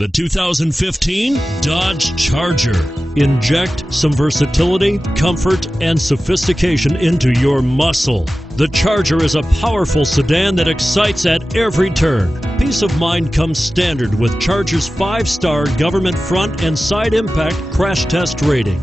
The 2015 Dodge Charger. Inject some versatility, comfort, and sophistication into your muscle. The Charger is a powerful sedan that excites at every turn. Peace of mind comes standard with Charger's five star government front and side impact crash test rating.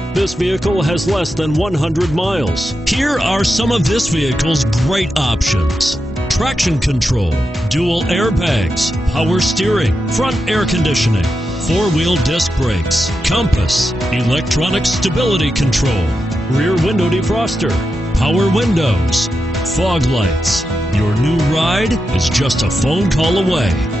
This vehicle has less than 100 miles. Here are some of this vehicle's great options traction control, dual airbags, power steering, front air conditioning, four wheel disc brakes, compass, electronic stability control, rear window defroster, power windows, fog lights. Your new ride is just a phone call away.